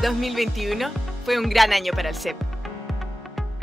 2021 fue un gran año para el CEP.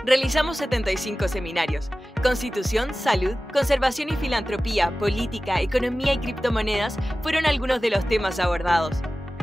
Realizamos 75 seminarios. Constitución, salud, conservación y filantropía, política, economía y criptomonedas fueron algunos de los temas abordados.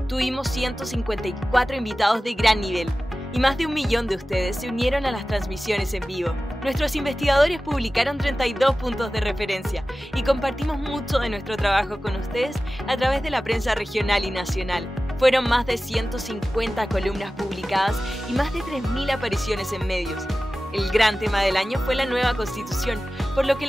Tuvimos 154 invitados de gran nivel y más de un millón de ustedes se unieron a las transmisiones en vivo. Nuestros investigadores publicaron 32 puntos de referencia y compartimos mucho de nuestro trabajo con ustedes a través de la prensa regional y nacional. Fueron más de 150 columnas publicadas y más de 3.000 apariciones en medios. El gran tema del año fue la nueva constitución, por lo que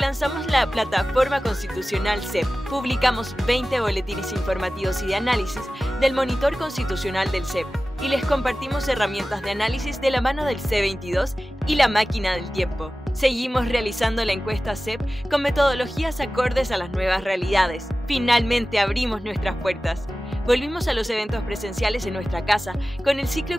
lanzamos la plataforma constitucional CEP. Publicamos 20 boletines informativos y de análisis del monitor constitucional del CEP y les compartimos herramientas de análisis de la mano del C22 y la máquina del tiempo. Seguimos realizando la encuesta CEP con metodologías acordes a las nuevas realidades. Finalmente abrimos nuestras puertas. Volvimos a los eventos presenciales en nuestra casa con el ciclo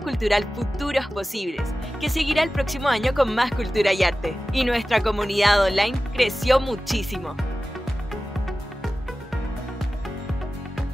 cultural Futuros Posibles, que seguirá el próximo año con más cultura y arte. Y nuestra comunidad online creció muchísimo.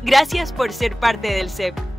Gracias por ser parte del CEP.